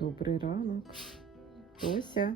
Добрий ранок. Тося.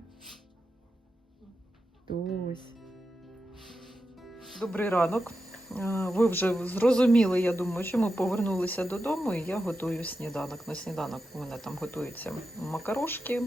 Тось. Добрий ранок. Ви вже зрозуміли, я думаю, що ми повернулися додому і я готую сніданок. На сніданок у мене там готуються макарошки.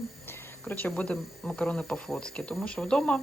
Коротше, буде макарони по-флотськи, тому що вдома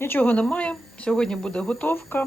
нічого немає. Сьогодні буде готовка,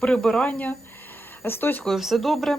прибирання. З Тоською все добре.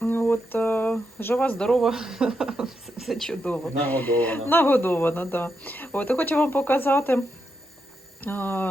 От, е, жива, здорова, все, все чудово. Нагодована. Нагодована, да. От, і хочу вам показати.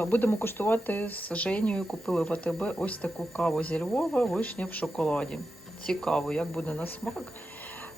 Будемо куштувати з Женєю. Купили в АТБ ось таку каву зі Львова, вишня в шоколаді. Цікаво, як буде на смак.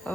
Е,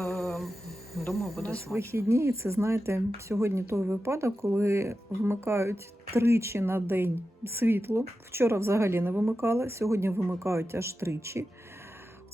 Думаю, У нас смак. вихідні, і це знаєте, сьогодні той випадок, коли вмикають тричі на день світло. Вчора взагалі не вимикали, сьогодні вимикають аж тричі.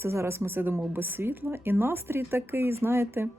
Це зараз ми сидимо без світла. І настрій такий, знаєте,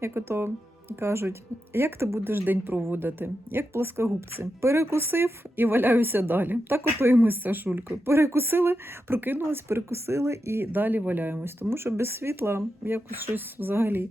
як ото кажуть, як ти будеш день проводити? Як плоскогубці. Перекусив і валяюся далі. Так ото і ми з Сашулькою. Перекусили, прокинулись, перекусили і далі валяємось. Тому що без світла якось щось взагалі.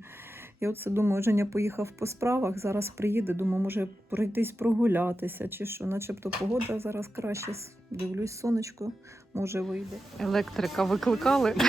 Я оце думаю, Женя поїхав по справах, зараз приїде, думаю, може пройтись прогулятися чи що, начебто погода зараз краще. Дивлюсь, сонечко може вийде. Електрика викликали.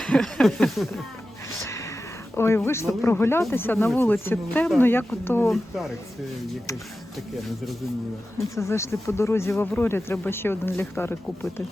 Ой, вийшли Ну, прогулятися на вулиці. Темно, як ото. Ліхтарик, це якесь таке незрозуміле. Це зайшли по дорозі в Аврорі, треба ще один ліхтарик купити.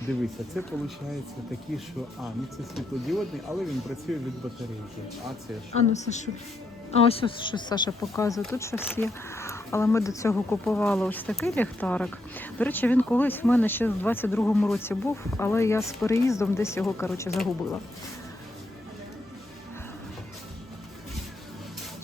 Дивися, це виходить такі, що а, ну це світлодіодний, але він працює від батарейки. А це що? А ну Сашу. А ось ось щось Саша показує. Тут щось є. Але ми до цього купували ось такий ліхтарик. До речі, він колись в мене ще в 22-му році був, але я з переїздом десь його коротше загубила.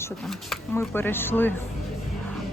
Що там? Ми перейшли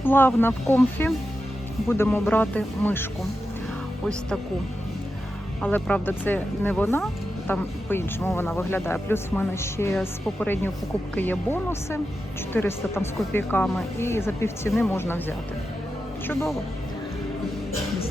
плавно в комфі. Будемо брати мишку. Ось таку. Але правда, це не вона, там по-іншому вона виглядає. Плюс в мене ще з попередньої покупки є бонуси 400 там з копійками, і за півціни можна взяти. Чудово.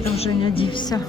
Там Женя дівся,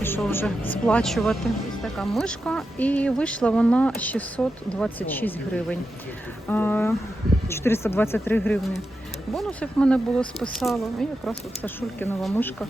пішов вже сплачувати. Ось така мишка, і вийшла вона 626 гривень. 423 гривні. Бонусів в мене було списало. І якраз оце Шулькінова мишка,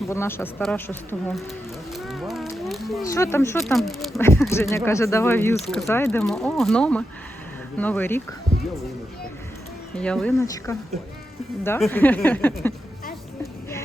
бо наша стара щось того. Що там, що там? Женя каже, давай в юск зайдемо. О, гноми. Новий рік. Ялиночка. Ялиночка. Да?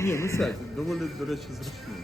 Ні, ну сядь, доволі, до речі, зручний.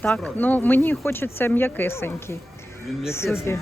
Так, ну мені хочеться м'якесенький. Він Собі. м'якесенький.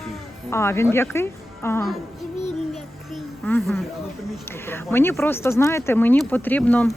А, він м'який? Ага. Він м'який. Угу. Мені просто, знаєте, мені потрібно.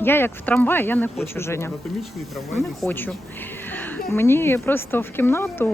Я як в трамваї, я не хочу, Женя. Анатомічний трамвай. Не хочу. Мені просто в кімнату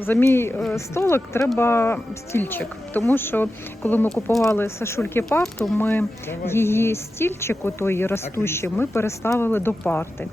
за мій е, столик треба стільчик. Тому що коли ми купували Сашульки парту, ми її стільчик, той ростущий, ми переставили до парти.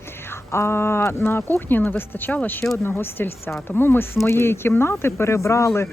А на кухні не вистачало ще одного стільця. Тому ми з моєї кімнати перебрали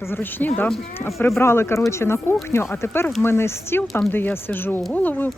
зручні, да? Прибрали коротше на кухню. А тепер в мене стіл, там де я сижу, голову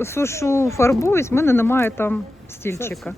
е, сушу, фарбуюсь, в мене немає там стільчика.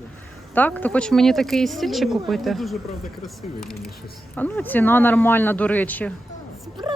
Так, ти хочеш мені такий стільчик купити? Не дуже, правда, красивий мені щось. А ну ціна нормальна, до речі.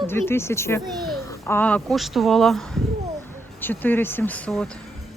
2000, а коштувала 4700.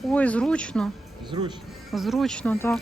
Ой, зручно. Зручно. Зручно, так.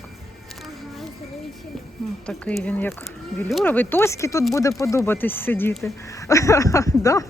Ну, такий він як вілюровий. Тоськи тут буде подобатись сидіти. да?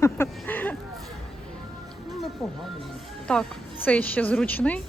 Ну, непогано. Так, цей ще зручний.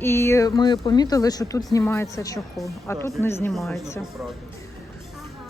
І ми помітили, що тут знімається чохол, а Так, тут не знімається.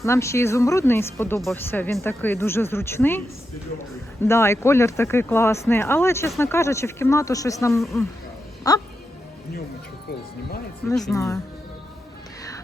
Нам ще ізумрудний сподобався. Він такий дуже зручний. Да, і колір такий класний. Але, чесно кажучи, в кімнату щось нам м, В ньому чохол знімається? не знаю. ні?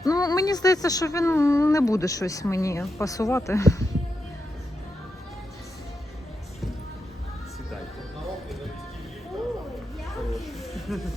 Ну, мені здається, що він не буде щось мені пасувати.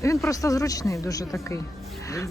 Він просто зручний, дуже такий.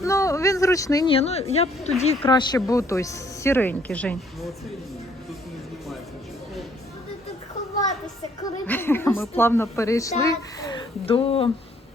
Ну, він зручний. Ні, ну я б тоді краще був той сіренький Жень. Ну, оцей тут не знімається. Тут ховатися, коли ти Ми плавно перейшли до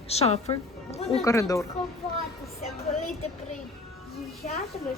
шафи. Буду у коридор. тут ховатися, коли ти приїжджатимеш.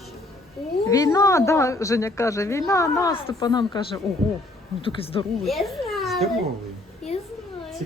Війна, да, Женя каже, війна, наступ, а нам каже, ого, ну такий здоровий. Я знаю, Здоровий.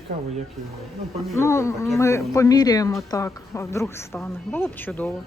Цікаво, як його. Ну, поміряти, Ну, так, як ми воно. поміряємо так, а вдруг стане. Було б чудово.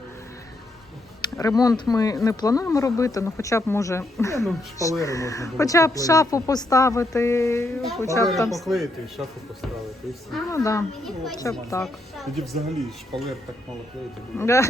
Ремонт ми не плануємо робити, ну хоча б може, Ні, ну, шпалери можна було хоча б поклеїти. шафу поставити, хоча б Шпалери там. поклеїти і шафу поставити. І все. Ну да. Хоча б так. Тоді взагалі шпалер так мало клеїти. Да.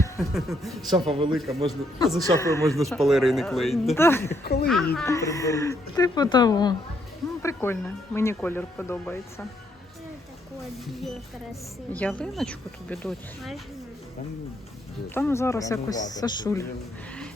Шафа велика, можна. За шафою можна шпалери і не клеїти. Да. Коли її приберуть? Типу того. Ну, прикольно. Мені колір подобається. Ялиночку тобі дуть. Там, зараз якось Сашуль.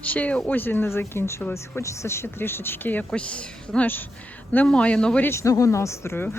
Ще осінь не закінчилась. Хочеться ще трішечки якось, знаєш, немає новорічного настрою.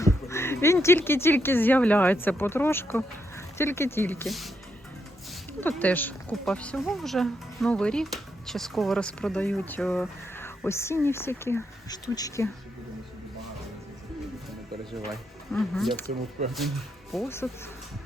Він тільки-тільки з'являється потрошку. Тільки-тільки. Тут теж купа всього вже. Новий рік. Частково розпродають е, осінні всякі штучки. Не переживай. Угу. Я в цьому впевнений. Посуд.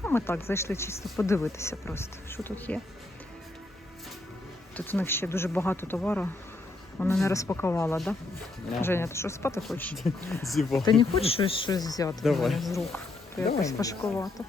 Ну, ми так зайшли чисто подивитися просто, що тут є. Тут у них ще дуже багато товару. Вона не розпакувала, так? Да? Женя, ти що спати хочеш? Ти не хочеш щось, щось взяти Давай. мене з рук? Ти Давай. якось важкувато.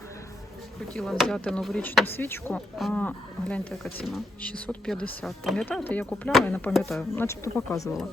Хотіла взяти новорічну свічку, а гляньте, яка ціна. 650. Пам'ятаєте, я купляла і не пам'ятаю, начебто показувала.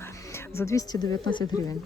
За 219 гривень.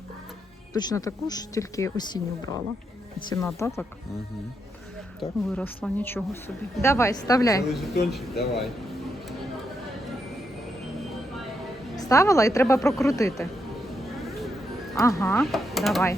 Точно таку ж, тільки осінню брала. Ціна та так Угу. виросла, нічого собі. Давай, вставляй. Жетончик, давай. Ставила і треба прокрутити. Ага, давай.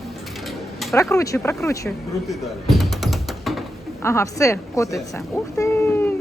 Прокручуй, прокручуй. Крути далі. Ага, все, котиться. Ух ти!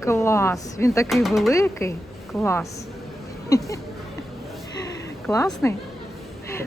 Клас! Він такий великий. Клас. Класний.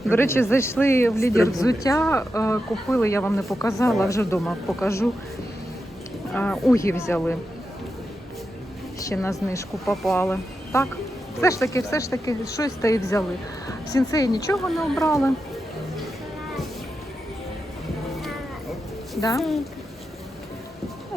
До речі, зайшли в лідер взуття, е, купили, я вам не показала, вже вдома покажу. Е, Угі взяли. Ще на знижку попали. Так, все ж таки, все ж таки, щось та й взяли. В сінцеї нічого не обрали. Да?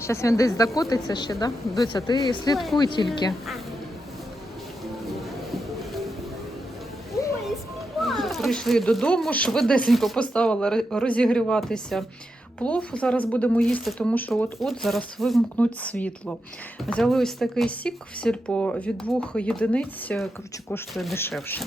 Зараз він десь докотиться ще, да? Доця, ти слідкуй тільки. Прийшли додому, швидесенько поставила розігріватися. Плов зараз будемо їсти, тому що от-от зараз вимкнуть світло. Взяли ось такий сік в сільпо від двох єдиниць, е, коротше, коштує дешевше.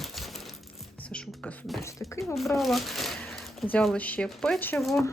Це шутка собі ось такий обрала. Взяли ще печиво,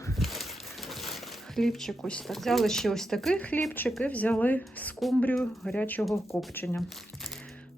хлібчик ось так. Взяли ще ось такий хлібчик і взяли скумбрію гарячого копчення.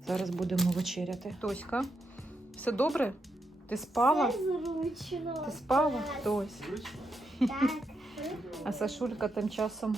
Зараз будемо вечеряти. Тоська, все добре? Ти спала? Це зручно. Ти спала? Тось. Так. А Сашулька тим часом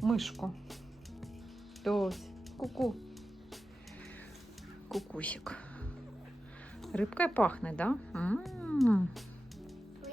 мишку. Тось. Ку-ку. Кукусик. Рибка пахне, да? М.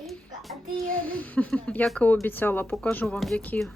Рибка, А ти її не Як і обіцяла, покажу вам, які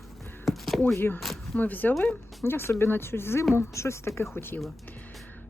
угі ми взяли. Я собі на цю зиму щось таке хотіла.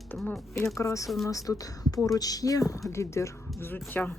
Тому якраз у нас тут поруч є лідер взуття.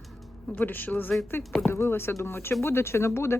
Вирішила зайти, подивилася, думаю, чи буде, чи не буде.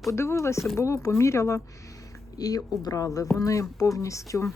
Подивилася, було, поміряла і обрали. Вони повністю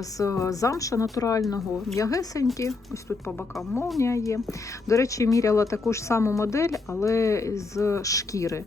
з замша натурального, м'ягесенькі. Ось тут по бокам молнія є. До речі, міряла таку ж саму модель, але з шкіри.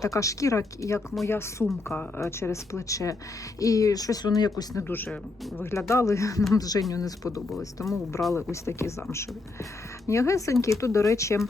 Така шкіра, як моя сумка е, через плече. І щось вони якось не дуже виглядали. Нам з Женю не сподобалось, тому обрали ось такі замшеві. М'ягесенькі. Тут, до речі,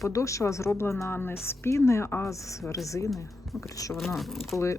подошва зроблена не з піни, а з резини. Ну, коротше, вона, коли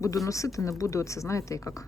буду носити, не буду, це знаєте, як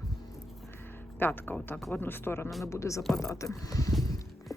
п'ятка, отак в одну сторону не буде западати.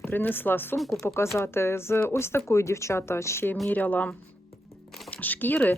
Принесла сумку показати. З ось такої дівчата ще міряла шкіри.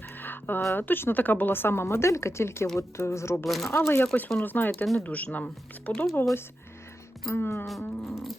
Е, Точно така була сама моделька, тільки от е, зроблена. Але якось воно, знаєте, не дуже нам сподобалось.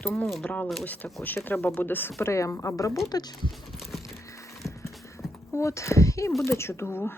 Тому обрали ось таку. Ще треба буде спреєм обработати. От, і буде чудово.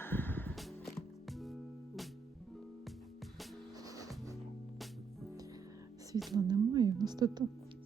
Світла немає, у нас тут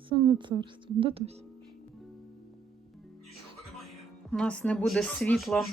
саме царство. Да, Тось? У нас не буде світла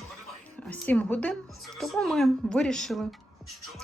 7 годин, тому ми вирішили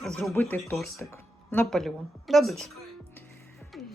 зробити тортик. Наполеон. Дадуть?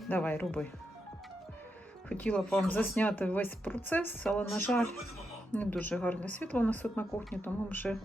Давай, роби. Хотіла б вам засняти весь процес, але, на жаль, Не дуже гарне світло у нас тут на кухні, тому вже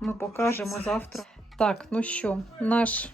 ми покажемо завтра. Так, ну що, наш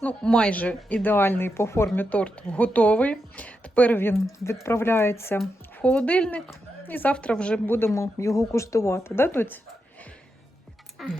ну, майже ідеальний по формі торт готовий. Тепер він відправляється в холодильник, і завтра вже будемо його куштувати. Да, Доць?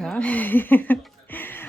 Да.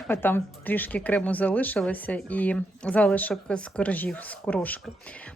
А там трішки крему залишилося і залишок з коржів, з корошки.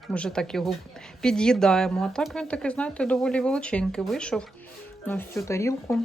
Ми вже так його під'їдаємо. А так він такий, знаєте, доволі величенький вийшов на ось цю тарілку.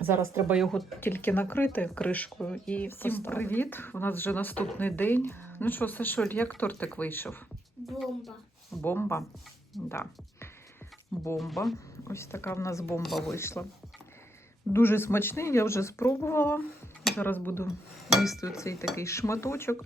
Зараз треба його тільки накрити кришкою і всім поставити. привіт. У нас вже наступний день. Ну що, Сашоль, як тортик вийшов? Бомба. Бомба. Да. Бомба. Ось така в нас бомба вийшла. Дуже смачний, я вже спробувала. Зараз буду їсти цей такий шматочок.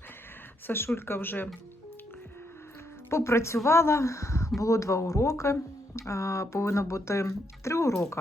Сашулька вже попрацювала. Було два уроки. Повинно бути три уроки.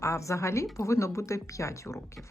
А, взагалі повинно бути п'ять уроків.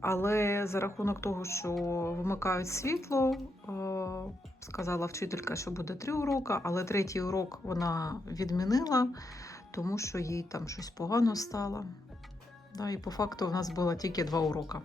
Але за рахунок того, що вимикають світло, сказала вчителька, що буде три уроки, але третій урок вона відмінила, тому що їй там щось погано стало. Да, і по факту у нас було тільки два уроки.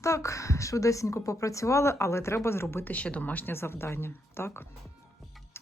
Так, швидесенько попрацювали, але треба зробити ще домашнє завдання. Так?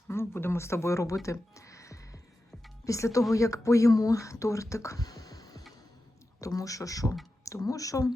Ну, будемо з тобою робити після того, як поїмо тортик. Тому що що? Тому що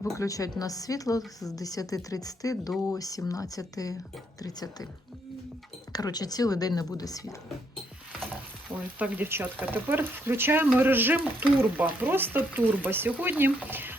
виключають у нас світло з 10.30 до 17.30. Коротше, цілий день не буде світла. Ой, так, дівчатка, тепер включаємо режим турбо. Просто турбо. Сьогодні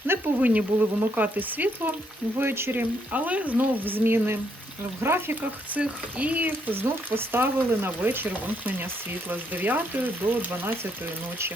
не повинні були вимикати світло ввечері, але знов зміни в графіках цих і знов поставили на вечір вимкнення світла з 9 до 12 ночі.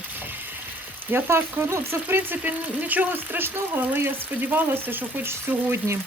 Я так, ну це в принципі нічого страшного, але я сподівалася, що хоч сьогодні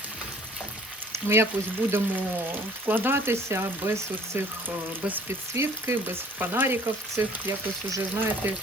ми якось будемо вкладатися без оцих, е, без підсвітки, без фонариків цих, якось уже, знаєте,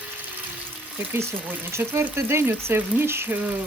який сьогодні. Четвертий день, оце в ніч е,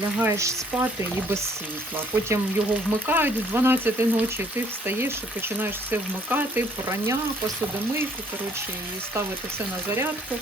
лягаєш спати і без світла. Потім його вмикають в 12 ночі, ти встаєш і починаєш все вмикати, прання, посудомийку, коротше, і ставити все на зарядку.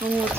От.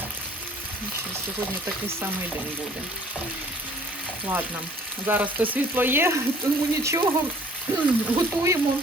Що сьогодні такий самий день буде. Ладно, зараз то світло є, тому нічого. Готуємо.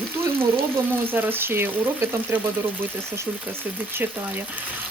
Готуємо, робимо. Зараз ще уроки там треба доробити. Сашулька сидить, читає.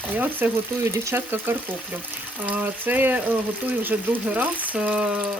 А я оце готую дівчатка картоплю. Це е, готую вже другий раз е,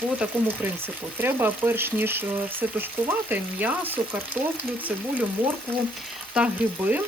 по такому принципу. Треба, перш ніж е, все тушкувати, м'ясо, картоплю, цибулю, моркву та гриби.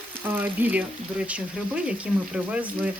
Білі, до речі, гриби, які ми привезли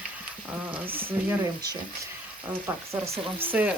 з Яремче. Е, Так, зараз я вам все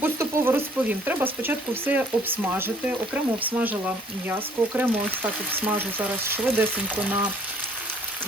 поступово розповім. Треба спочатку все обсмажити. Окремо обсмажила м'яско, окремо ось так обсмажу зараз швидесенько на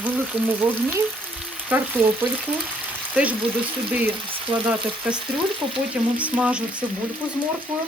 великому вогні. Картопельку. Теж буду сюди складати в кастрюльку, потім обсмажу цибульку з морквою.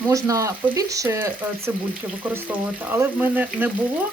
Можна побільше е, цибульки використовувати, але в мене не було.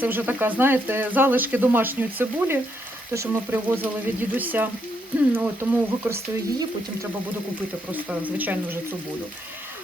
Це вже така, знаєте, залишки домашньої цибулі, те, що ми привозили від дідуся. От, тому використаю її, потім треба буде купити просто звичайну вже цибулю.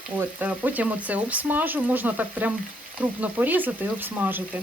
От, потім оце обсмажу, можна так прям крупно порізати і обсмажити.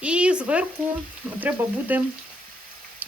І зверху треба буде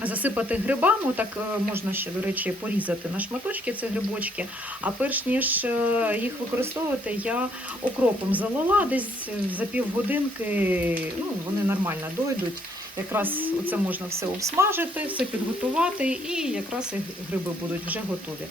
засипати грибами. Так е, можна ще, до речі, порізати на шматочки ці грибочки. А перш ніж е, їх використовувати, я окропом залила десь за півгодинки, ну, вони нормально дойдуть. Якраз це можна все обсмажити, все підготувати, і якраз і гриби будуть вже готові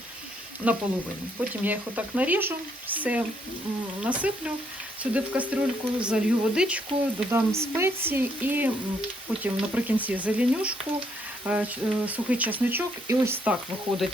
наполовину. Потім я їх отак наріжу, все насиплю сюди в кастрюльку, залью водичку, додам спеції і потім наприкінці е, е, сухий часничок. І ось так виходить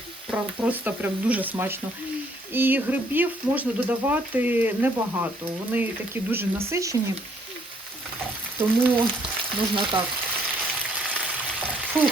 просто прям дуже смачно. І грибів можна додавати небагато. Вони такі дуже насичені, тому можна так. Фух,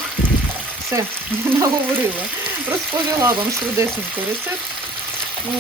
все, наговорила. Розповіла вам швидесенько рецепт.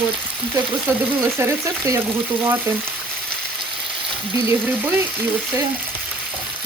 От. Це просто дивилася рецепти, як готувати білі гриби. І оце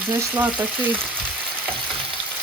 знайшла такий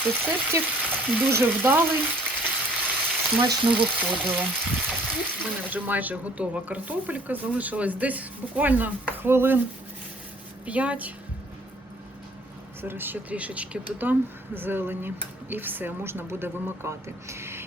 рецептик, дуже вдалий, смачно виходило. У мене вже майже готова картопелька, залишилась десь буквально хвилин 5 Зараз ще трішечки додам зелені і все, можна буде вимикати.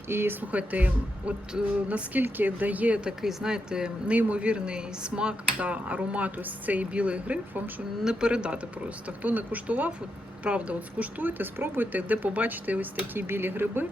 І слухайте, от е, наскільки дає такий, знаєте, неймовірний смак та аромат ось цей білий гриб, вам що не передати просто. Хто не куштував, от, правда, от скуштуйте, спробуйте, де побачите ось такі білі гриби.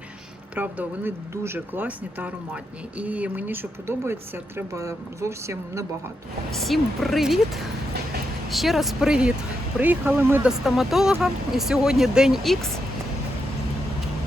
Правда, вони дуже класні та ароматні. І мені що подобається, треба зовсім небагато. Всім привіт! Ще раз привіт! Приїхали ми до стоматолога і сьогодні день Х.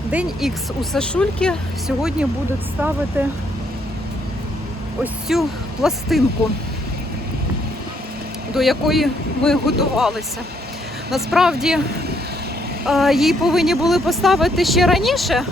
День Х у Сашульки. Сьогодні будуть ставити ось цю пластинку, до якої ми готувалися. Насправді їй повинні були поставити ще раніше,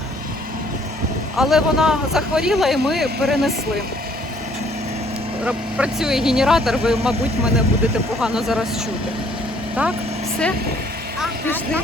але вона захворіла і ми перенесли. Працює генератор, ви, мабуть, мене будете погано зараз чути. Так, все. Пішли.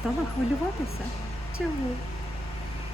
Стала хвилюватися? Чого?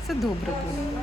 Це добре буде.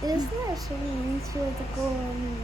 Ти знаєш, що він нічого такого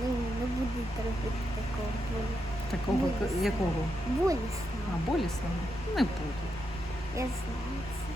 ну, не буде робити такого болі. Такого Болісно. якого? Болісно. А, болісного? Не буду. Я знаю це.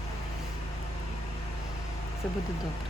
Це буде добре.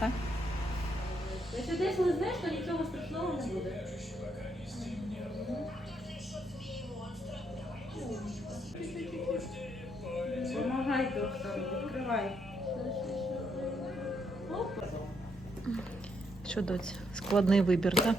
Так? Якщо десь не знаєш, то нічого страшного не буде. Помагай доктору, відкривай. Що, доць? Складний вибір, так?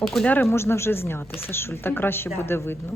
Окуляри можна вже зняти, Сашуль, так краще буде видно.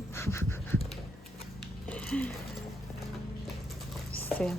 Все.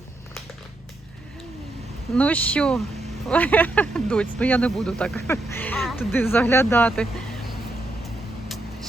Ну що, доць, ну я не буду так туди заглядати.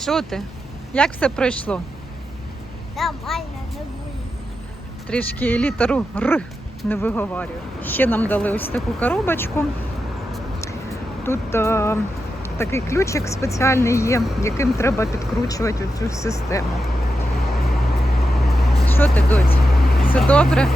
Що ти? Як все пройшло? Нормально, не буде. Трішки літеру Р не виговарюю. Ще нам дали ось таку коробочку. Тут е, такий ключик спеціальний є, яким треба підкручувати цю систему. Що ти, доць? Все добре?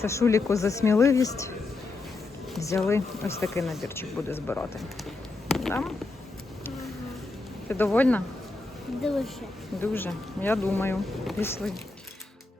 Сашуліку за сміливість взяли ось такий набірчик буде збирати. Да? Ти довольна? Дуже. Дуже, я думаю, пішли.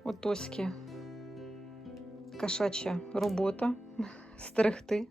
Отоськи. Кошача робота. Стерегти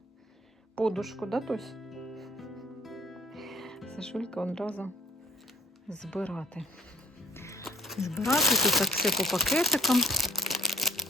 подушку, да, Тось? Сашулька одразу збирати. Збирати тут так все по пакетикам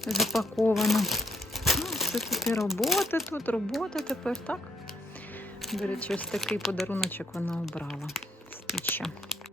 запаковано. Ну, це такі роботи тут, роботи тепер, так? До речі, ось такий подаруночок вона обрала. Стіча.